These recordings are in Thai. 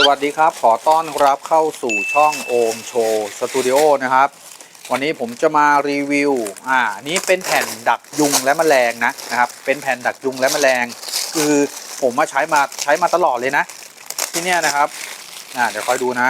สวัสดีครับ ขอต้อนรับเข้าสู่ช่องโอมโชว์สตูดิโอนะครับ วันนี้ผมจะมารีวิว อ่า นี้เป็นแผ่นดักยุงและแมลงนะนะครับ เป็นแผ่นดักยุงและแมลง คือผมมาใช้มาใช้มาตลอดเลยนะ ที่เนี้ยนะครับ อ่า เดี๋ยวคอยดูนะ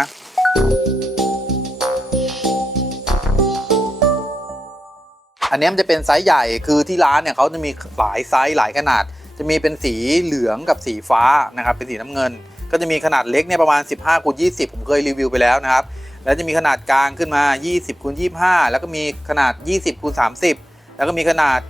อันนี้มันจะเป็นไซส์ใหญ่คือที่ร้านเนี่ยเขาจะมีหลายไซส์หลายขนาด จะมีเป็นสีเหลืองกับสีฟ้านะครับ เป็นสีน้ำเงิน ก็จะมีขนาดเล็กเนี่ยประมาณ 15คูณ20 ผมเคยรีวิวไปแล้วนะครับ แล้วจะมีขนาดกลางขึ้นมา 20คูณ25 แล้วก็มีขนาด 20คูณ30 แล้วก็มีขนาด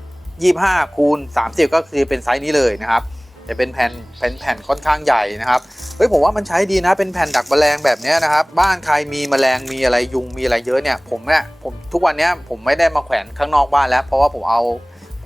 25คูณ30 ก็คือเป็นไซส์นี้เลยนะครับจะเป็นแผ่นแผ่นแผ่นค่อนข้างใหญ่นะครับ เฮ้ยผมว่ามันใช้ดีนะเป็นแผ่นดักแมลงแบบเนี้ยนะครับ บ้านใครมีแมลงมีอะไรยุงมีอะไรเยอะเนี่ยผมเนี่ยผมทุกวันเนี้ยผมไม่ได้มาแขวนข้างนอกบ้านแล้ว เพราะว่าผมเอา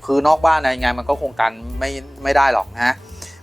คือนอกบ้านอะไรยังไงมันก็คงกันไม่ไม่ได้หรอกนะ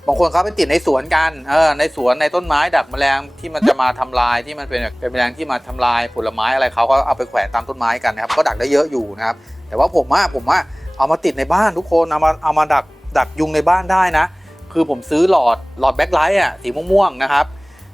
บางคนเขาไปติดในสวนกันเออในสวนในต้นไม้ดักแมลงที่มันจะมาทำลายที่มันเป็นแบบเป็นแมลงที่มาทำลายผลไม้อะไรเขาก็เอาไปแขวนตามต้นไม้กันนะครับ ก็ดักได้เยอะอยู่นะครับ แต่ว่าผมว่าผมว่าเอามาติดในบ้านทุกคนเอามาเอามาดักดักยุงในบ้านได้นะ คือผมซื้อหลอดหลอดแบ็คไลท์อะสีม่วงๆนะครับ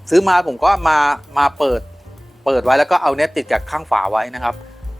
ซื้อมาผมก็มามาเปิด เปิดไว้แล้วก็เอาเนี้ยติดกับข้างฝาไว้นะครับ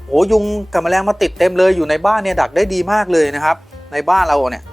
โอ้ยุงกับแมลงมาติดเต็มเลยอยู่ในบ้านเนี่ยดักได้ดีมากเลยนะครับ ในบ้านเราเนี่ย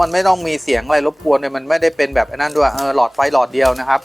มันไม่ต้องมีเสียงอะไรรบกวนเลยมันไม่ได้เป็นแบบนั่นด้วยเออหลอดไฟหลอดเดียวนะครับ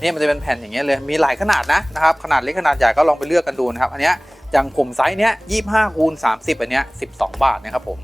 นี่มันจะเป็นแผ่นอย่างเงี้ยเลยมีหลายขนาดนะนะครับขนาดเล็กขนาดใหญ่ก็ลองไปเลือกกันดูนะครับอันเนี้ยอย่างผมไซส์เนี้ย25คูณ30อันเนี้ย12บาทนะครับผม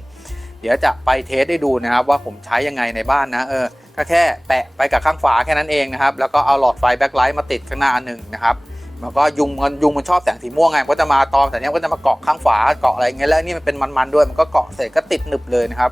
เดี๋ยวจะไปเทสได้ดูนะครับว่าผมใช้ยังไงในบ้านนะเออก็แค่แปะไปกับข้างฝาแค่นั้นเองนะครับแล้วก็เอาหลอดไฟแบ็คไลท์มาติดข้างหน้าอันหนึ่งนะครับมันก็ยุงมันยุงมันชอบแสงสีม่วงไงก็จะมาตอมแต่เนี้ยก็จะมาเกาะข้างฝาเกาะอะไรเงี้ยแล้วนี่มันเป็นมันๆด้วยมันก็เกาะเสร็จก็ติดหนึบเลยนะครับ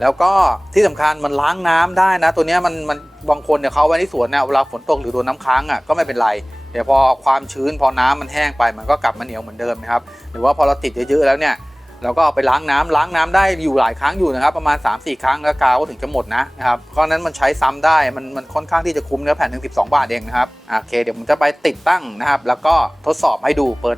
แล้วก็ที่สำคัญมันล้างน้ำได้นะ ตัวนี้มันมันบางคนเนี่ยเขาไว้ที่สวนเนี่ยเวลาฝนตกหรือโดนน้ำค้างอะก็ไม่เป็นไรเดี๋ยวพอความชื้นพอน้ำมันแห้งไปมันก็กลับมาเหนียวเหมือนเดิมนะครับหรือว่าพอเราติดเยอะๆแล้วเนี่ยเราก็เอาไปล้างน้ำล้างน้ำได้อยู่หลายครั้งอยู่นะครับ ประมาณ 3-4 ครั้งแล้วกาวก็ถึงจะหมดนะนะครับเพราะนั้นมันใช้ซ้ำได้มันมันค่อนข้างที่จะคุ้มเนื้อแผ่นถึง 12 บาทเองนะครับโอเคเดี๋ยวผมจะไปติดตั้งนะครับ แล้วก็ทดสอบให้ดูเปิด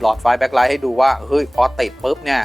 หลอดไฟแบ็คไลท์ให้ดูว่าเฮ้ยพอติดปุ๊บเนี่ย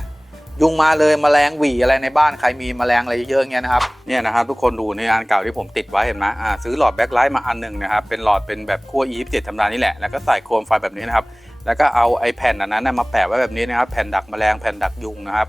ยุงมาเลยแมลงหวีอะไรในบ้านใครมีแมลงอะไรเยอะๆเงี้ยนะครับเนี่ยนะครับทุกคนดูในอันเก่าที่ผมติดไว้เห็นไหมอ่าซื้อหลอดแบ็คไลท์มาอันหนึ่งนะครับเป็นหลอดเป็นแบบขั้ว E27 ธรรมดานี่แหละแล้วก็ใส่โคมไฟแบบนี้นะครับแล้วก็เอาไอ้แผ่นอันนั้นนะมาแปะไว้แบบนี้นะครับแผ่นดักแมลงแผ่นดักยุงนะครับ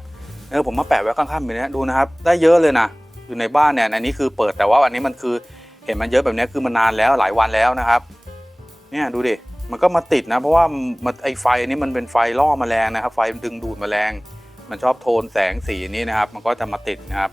เออผมมาแปะไว้ข้างๆแบบนี้ดูนะครับได้เยอะเลยนะอยู่ในบ้านเนี่ยอันนี้คือเปิดแต่ว่าอันนี้มันคือเห็นมันเยอะแบบนี้คือมันนานแล้วหลายวันแล้วนะครับเนี่ยดูดิมันก็มาติดนะเพราะว่ามันไอไฟนี้มันเป็นไฟล่อแมลงนะครับ ไฟดึงดูดแมลง มันชอบโทนแสงสีนี้นะครับ มันก็จะมาติดนะครับ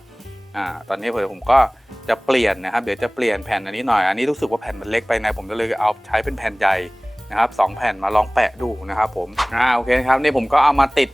อ่าตอนนี้ผมก็จะเปลี่ยนนะครับ เดี๋ยวจะเปลี่ยนแผ่นอันนี้หน่อย อันนี้รู้สึกว่าแผ่นมันเล็กไปนะผมก็เลยเอาใช้เป็นแผ่นใหญ่นะครับสองแผ่นมาลองแปะดูนะครับผมอ่าโอเคครับนี่ผมก็เอามาติด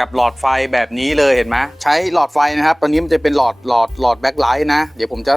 กับหลอดไฟแบบนี้เลยเห็นไหมใช้หลอดไฟนะครับ ตอนนี้มันจะเป็นหลอดหลอดหลอดแบ็คไลท์นะ เดี๋ยวผมจะ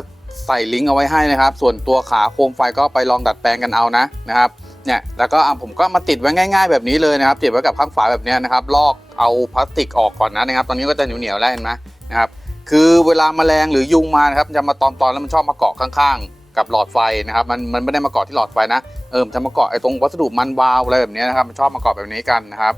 ใส่ลิงก์เอาไว้ให้นะครับ ส่วนตัวขาโคมไฟก็ไปลองดัดแปลงกันเอานะนะครับเนี่ยแล้วก็ผมก็มาติดไว้ง่าย ๆ แบบนี้เลยนะครับติดไว้กับข้างฝาแบบนี้นะครับลอก เอาพลาสติกออกก่อนนะนะครับ ตอนนี้ก็จะเหนียวๆแล้วเห็นไหมนะครับ คือเวลาแมลงหรือยุงมานะครับจะมาตอนๆแล้วมันชอบมาเกาะข้างๆ กับหลอดไฟนะครับ มันมันไม่ได้มาเกาะที่หลอดไฟนะ เออจะมาเกาะไอ้ตรงวัสดุมันวาล์วอะไรแบบนี้นะครับ มันชอบมาเกาะแบบนี้กันนะครับ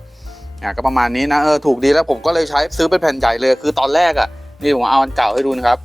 อะก็ประมาณนี้นะ เออถูกดีแล้วผมก็เลยใช้ซื้อเป็นแผ่นใหญ่เลย คือตอนแรกอะ นี่ผมเอาอันเก่าให้ดูนะครับ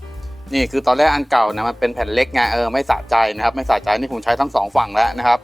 นี่คือตอนแรกอันเก่านะมันเป็นแผ่นเล็กไง เออไม่สะใจนะครับ ไม่สะใจนี่ผมใช้ทั้งสองฝั่งแล้วนะครับ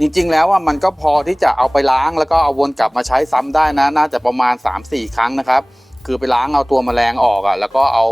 จริงๆ แล้วว่ามันก็พอที่จะเอาไปล้างแล้วก็เอาวนกลับมาใช้ซ้ำได้นะ น่าจะประมาณ 3-4 ครั้งนะครับ คือไปล้างเอาตัวแมลงออกอะแล้วก็เอา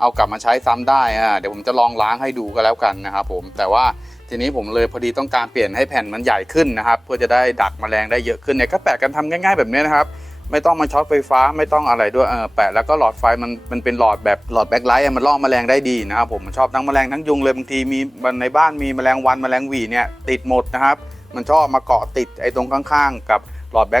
เอากลับมาใช้ซ้ำได้อะเดี๋ยวผมจะลองล้างให้ดูก็แล้วกันนะครับผมแต่ว่าทีนี้ผมเลยพอดีต้องการเปลี่ยนให้แผ่นมันใหญ่ขึ้นนะครับ เพื่อจะได้ดักแมลงได้เยอะขึ้นเนี่ยก็แปะกันทำง่าย ๆแบบนี้นะครับ ไม่ต้องมาช็อตไฟฟ้าไม่ต้องอะไรด้วยเออแปะแล้วก็หลอดไฟมันมันเป็นหลอดแบบหลอดแบ็คไลท์มันล่อแมลงได้ดีนะครับผมชอบทั้งแมลงทั้งยุงเลยบางทีมีในบ้านมีแมลงวันแมลงหวีเนี่ยติดหมดนะครับ มันชอบมาเกาะติดไอ้ตรงข้างๆ กับหลอดแบ็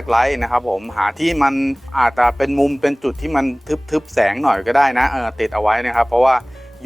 คไลท์นะครับผมหาที่มันอาจจะเป็นมุมเป็นจุดที่มันทึบๆแสงหน่อยก็ได้นะเออติดเอาไว้นะครับ เพราะว่า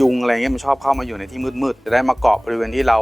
ยุงอะไรเงี้ยมันชอบเข้ามาอยู่ในที่มืดๆจะได้มาเกาะบริเวณที่เรา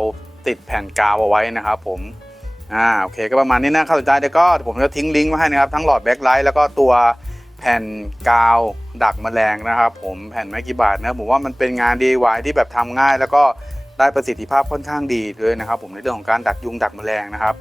ติดแผ่นกาวเอาไว้นะครับผมอ่าโอเคก็ประมาณนี้นะเข้าใจเดี๋ยวก็ผมจะทิ้งลิงก์ไว้ให้นะครับทั้งหลอดแบ็คไลท์แล้วก็ตัวแผ่นกาวดักแมลงนะครับ ผมแผ่นไม่กี่บาทนะผมว่ามันเป็นงาน DIY ที่แบบทำง่ายแล้วก็ ได้ประสิทธิภาพค่อนข้างดีเลยนะครับ ผมในเรื่องของการดักยุงดักแมลงนะครับ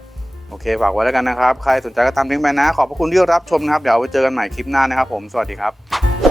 โอเคฝากไว้แล้วกันนะครับ ใครสนใจก็ตามลิงก์ไปนะ ขอบพระคุณที่รับชมนะครับ เดี๋ยวไว้เจอกันใหม่คลิปหน้านะครับผม สวัสดีครับ